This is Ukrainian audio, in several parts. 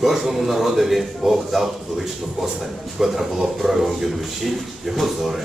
Кожному народові Бог дав величну постать, котра була проявом від душі його зори.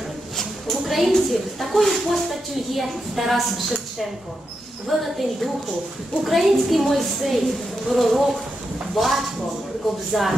В українців такою постаттю є Тарас Шевченко, велетень духу, український Мойсей, пророк, батько, кобзар.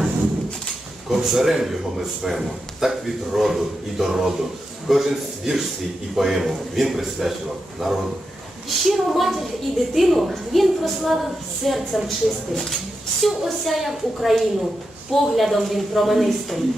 Кобзарем його ми звемо, так від роду і до роду. Кожен вірш свій і поему він присвячував народу. Щиро матір і дитину він прославив серцем чистим, всю осяяв Україну, поглядом він променистий.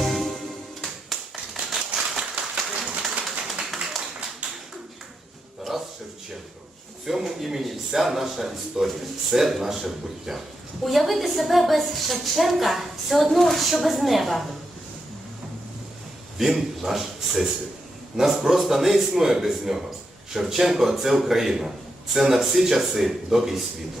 Він наш всесвіт. Нас просто не існує без нього. Шевченко це Україна. Це на всі часи, доки й світу.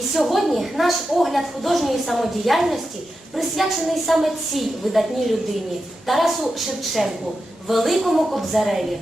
І сьогодні наш огляд художньої самодіяльності присвячений саме цій видатній людині Тарасу Шевченку, великому кобзареві.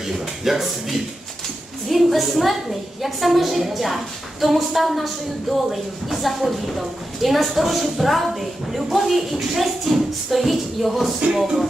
країна, як світ. Він безсмертний, як саме життя, тому став нашою долею і заповітом. І на сторожі правди, любові і честі стоїть його слово.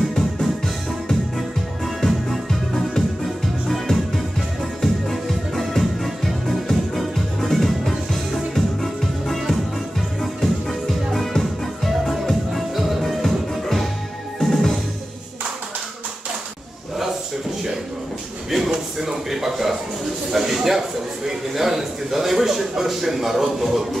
Найвищих народного духу.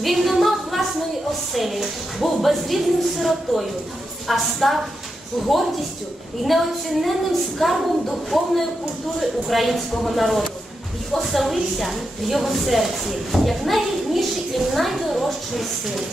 Він не мав власної оселі, був безрідним сиротою, а став гордістю і неоціненним скарбом духовної культури українського народу. І оселився в його серці як найрідніший і найдорожчий син.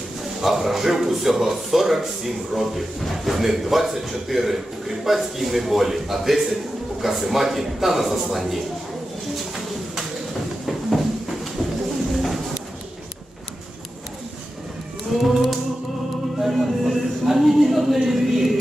А прожив усього 47 років. З них 24 у кріпацькій неволі, а 10 у казематі та на засланні. А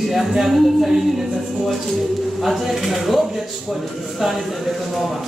чи я гляну до царівні не заскочили. А то як нароблять шкоди, то станете економа.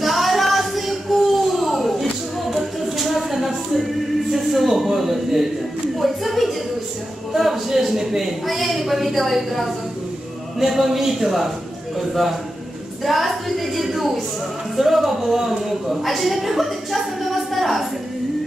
Тарасику! І чого б ти на все, все село горло? Ой, це ви, дідуся. Та вже ж не пень. А я не помітила відразу. Не помітила, коза. Здравствуйте, дідусю. Здорова була онуко. А чи не приходить часом до вас Тарасик?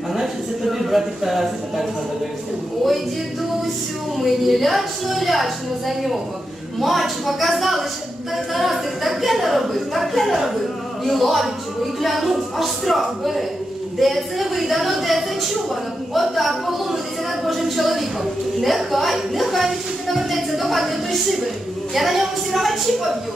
А наче це тобі братик Тарасик так знадобився. Ой, дідусю, мені лячно лячно за нього. Мачуха казали, що та- Тарасик таке наробив, таке наробив. І ловить і клянуть, аж страх бере. Де це видано, де це чувано? Отак поглумитися над Божим чоловіком. Нехай, нехай відчути навернеться до хати той шибер. Я на ньому всі рогачі поб'ю.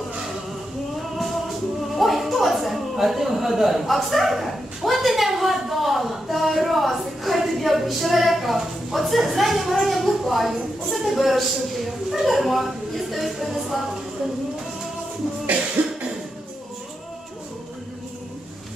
Ой, хто це? А ти вгадай. Оксанка? От ти не вгадала. Тарасик, хай тобі аби що налякав. Оце з раннього рання блукаю. Усе тебе розшукую. Та дарма, я ось принесла.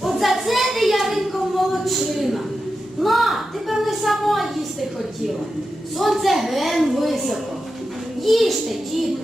От за це ти, Яринко, молодчина. На, ти певно сама їсти хотіла. Сонце ген високо. Їжте, діду.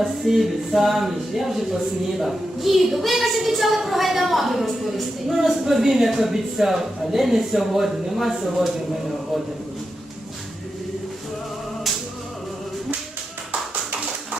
Спасибі, самі ж, я вже поснідав. Діду, ви наші обіцяли про гайдамаки розповісти. Ну розповім, як обіцяв, але не сьогодні, нема сьогодні в мене охоти.